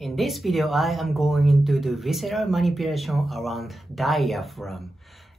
In this video, I am going to do visceral manipulation around diaphragm.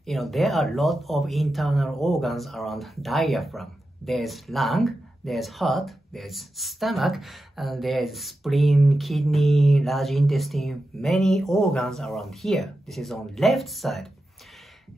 You know, there are a lot of internal organs around diaphragm. There's lung, there's heart, there's stomach, and there's spleen, kidney, large intestine, many organs around here. This is on left side.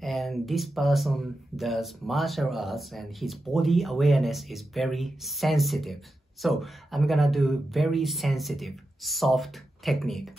And this person does martial arts and his body awareness is very sensitive. So I'm gonna do very sensitive, soft technique.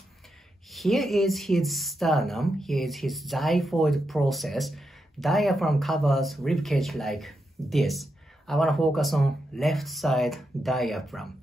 Here is his sternum, here is his xiphoid process. Diaphragm covers ribcage like this. I want to focus on left side diaphragm.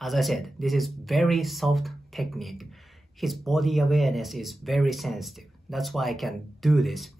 As I said, this is very soft technique. His body awareness is very sensitive. That's why I can do this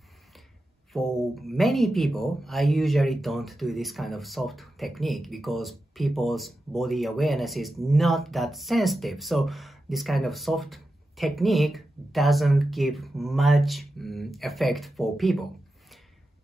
for many people, I usually don't do this kind of soft technique because people's body awareness is not that sensitive. So this kind of soft technique doesn't give much um, effect for people.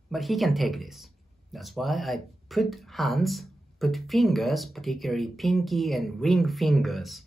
But he can take this. That's why I put hands, put fingers, particularly pinky and ring fingers.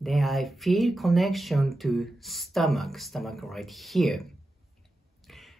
Then I feel connection to stomach, stomach right here.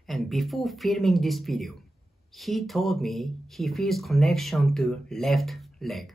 And before filming this video, he told me he feels connection to left leg.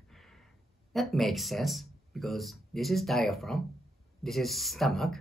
That makes sense because this is diaphragm, this is stomach,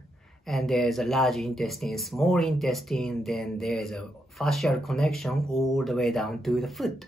and there's a large intestine, small intestine, then there's a fascial connection all the way down to the foot.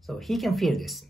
So he can feel this.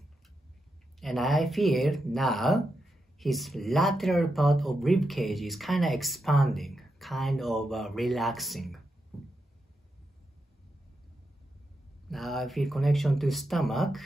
And I feel now his lateral part of rib cage is kind of expanding, kind of uh, relaxing. Now I feel connection to stomach.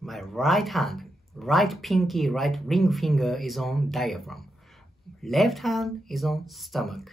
My right hand, right pinky, right ring finger is on diaphragm. Left hand is on stomach.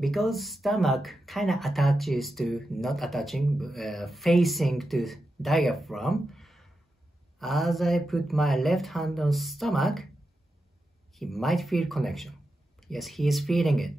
Because stomach kind of attaches to, not attaching, uh, facing to diaphragm, as I put my left hand on stomach, he might feel connection. Yes, he is feeling it.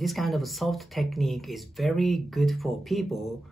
This kind of soft technique is very good for people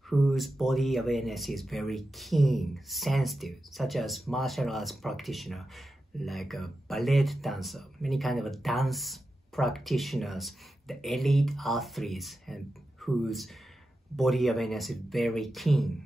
whose body awareness is very keen, sensitive, such as martial arts practitioner, like a ballet dancer, many kind of dance practitioners, the elite athletes, and whose body awareness is very keen.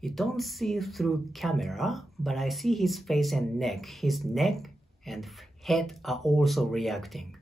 You don't see through camera, but I see his face and neck. His neck and head are also reacting.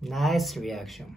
Nice reaction.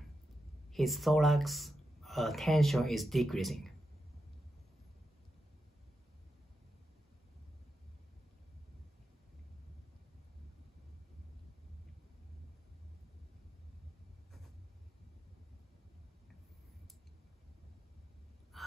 His thorax uh, tension is decreasing.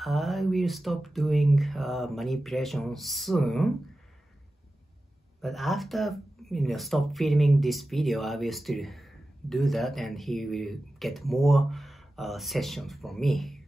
I will stop doing uh, manipulation soon. But after you know stop filming this video, I will still do that and he will get more uh, sessions from me.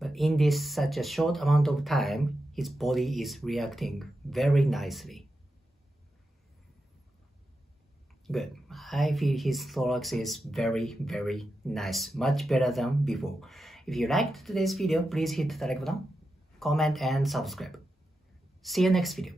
But in this such a short amount of time, his body is reacting very nicely. Good. I feel his thorax is very, very nice. Much better than before. If you liked today's video, please hit the like button, comment and subscribe. See you next video.